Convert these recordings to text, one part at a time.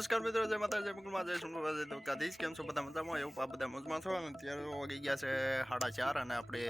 નમસ્કાર મિત્રો, જય માતા જય મંગળમાં જય શંકર જય દ્વારકાધીશ. કેમ છો બધા મજામાં? એવું આ બધા મોજમાં છો? અને અત્યારે વાગી ગયા છે સાડા ચાર અને આપણે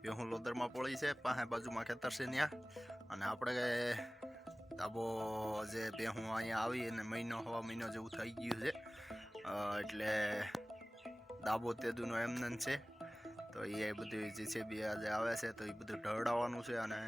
બેહું લોદરમાં પોળી છે, પાસે બાજુમાં ખેતર છે ત્યાં. અને આપણે તાબો જે બેહું અહીંયા આવી અને મહિનો, હવા મહિનો જેવું થઈ ગયું છે. એટલે દાબો તેદુનો એમનન છે. તો એ બધું જે છે બી આજે આવે છે, તો એ બધું ઢળાવવાનું છે અને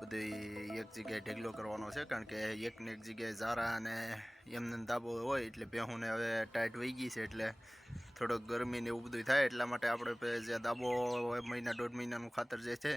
બધી એક જગ્યાએ ઢેગલો કરવાનો છે, કારણ કે એકને એક જગ્યાએ ઝારા અને એમને દાબો હોય એટલે બેહુને હવે ટાઈટ વહી ગઈ છે એટલે થોડોક ગરમી ને એવું બધું થાય, એટલા માટે આપણે જે દાબો મહિના દોઢ મહિનાનું ખાતર જે છે,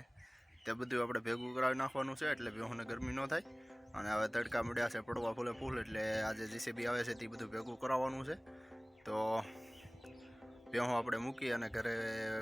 તે બધું આપણે ભેગું કરાવી નાખવાનું છે, એટલે બેહુને ગરમી ન થાય. અને હવે તડકા મળ્યા છે પડવા ફૂલે ફૂલ, એટલે આજે જીસીબી આવે છે તે બધું ભેગું કરાવવાનું છે. તો બેહું આપણે મૂકી અને ઘરે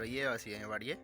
એ છીએ વાડીએ.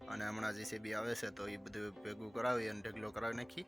અને હમણાં જીસીબી આવે છે, તો એ બધું ભેગું કરાવી અને ઢગલો કરાવી નાખી.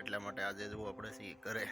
એટલા માટે આજે જવું આપણે સી ઘરે.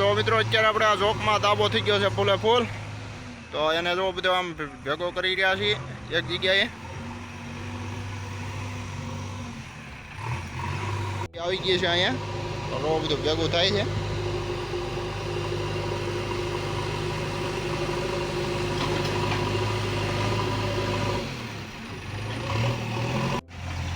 જો મિત્રો, અત્યારે આપણે આ ઝોકમાં દાબો થઈ ગયો છે ફૂલે ફૂલ. તો એને જો બધો આમ ભેગો કરી રહ્યા છીએ, એક જગ્યાએ. આવી ગઈ છે અહીંયા. રો બધું ભેગું થાય છે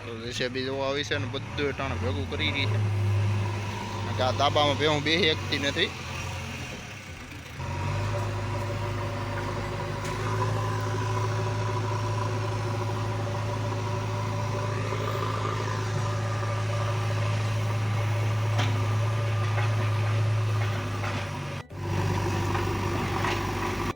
તો જેસીબી જોવા આવી છે ને બધું ટાણે ભેગું કરી રહી છે. આ તાબામાં ભેહું બેસી શકતી નથી.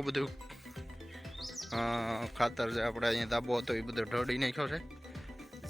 અહીંયા બધું ખાતર જે આપણે અહીંયા દાબો હતો એ બધો ઢળી નાખ્યો છે.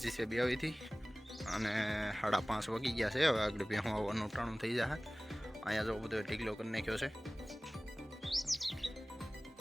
જીસીબી આવીથી અને સાડા પાંચ વાગી ગયા છે. હવે આગળ બેહું આવવાનું ટાણું થઈ જશે અહીંયા જો બધો ઢીકલો કરી નાખ્યો છે.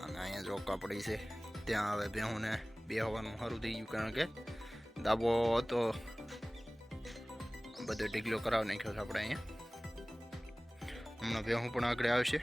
અને અહીંયા જો કાપડી છે. ત્યાં હવે બેહુંને બેહવાનું સારું થઈ ગયું કારણ કે દાબો હતો. બધો ઢીકલો કરાવી નાખ્યો છે આપણે અહીંયા. હમણાં બેહું પણ આગળ આવશે.